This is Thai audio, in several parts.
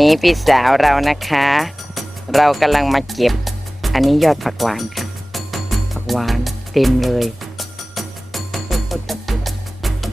นี้พี่สาวเรานะคะ เรากำลังมาเก็บ อันนี้ยอดผักหวานค่ะ ผักหวานเต็มเลย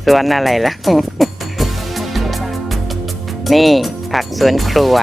สวนอะไรล่ะ นี่ผักสวนครัว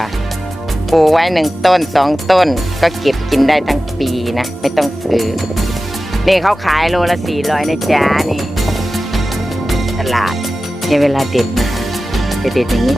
ปลูกไว้หนึ่งต้นสองต้น ก็เก็บกินได้ทั้งปีนะ ไม่ต้องซื้อ นี่เขาขายโลละสี่ร้อยนะจ๊ะนี่ ตลาดในเวลาเด็ดนะจะเด็ดอย่างนี้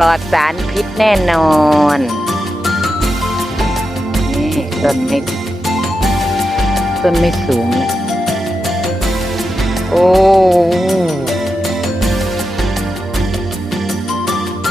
ปลอดสารพิษแน่นอนนี่ต้นไม่ต้นไม่สูงนะโอ้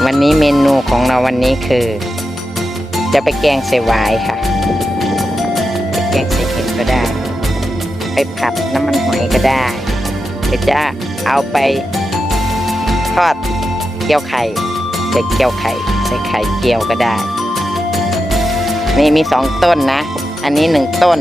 วันนี้เมนูของเราวันนี้คือ จะไปแกงใส่วายค่ะไปแกงใส่เห็ดก็ได้ ไปผัดน้ำมันหอยก็ได้หรือจะเอาไปทอดเกี๊ยวไข่ ส่เกี๊ยวไข่ใส่ไข่เจียวก็ได้ นี่มีสองต้นนะ อันนี้หนึ่งต้น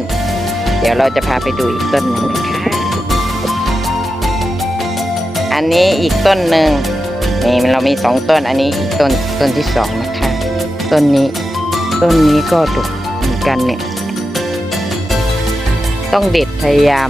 เดี๋ยวเราจะพาไปดูอีกต้นหนึ่งนะคะอันนี้อีกต้นหนึ่งนี่เรามีสองต้น อันนี้อีกต้นต้นที่สองนะคะ ต้นนี้ต้นนี้ก็ดกเหมือนกันเนี่ย ต้องเด็ดพยายาม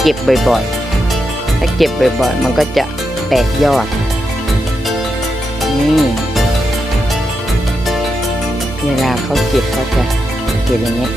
เก็บบ่อยๆ ถ้าเก็บบ่อยๆ มันก็จะแตกยอด เวลาเขาเก็บเขาจะเก็บอย่างนี้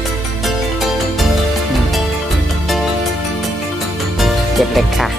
เก็บเลยค่ะ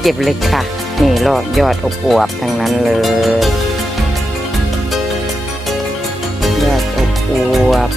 เก็บเลยค่ะ นี่รอบยอดอบอวบทั้งนั้นเลย ยอดอบอวบ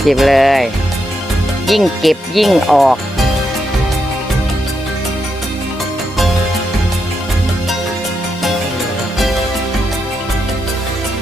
เก็บเลย ยิ่งเก็บยิ่งออก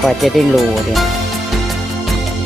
กว่าจะได้โลเลย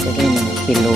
จะได้หนึ่งกิโล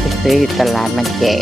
ไปซื้ออยู่ตลาดมันแก่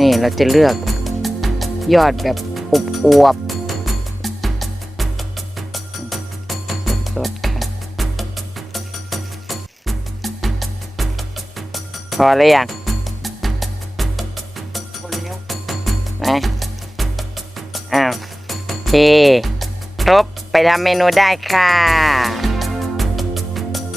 นี่เราจะเลือกยอดแบบอวบอวบสดๆค่ะพอแล้วยัง อ้าวโอเค ครบไปทำเมนูได้ค่ะ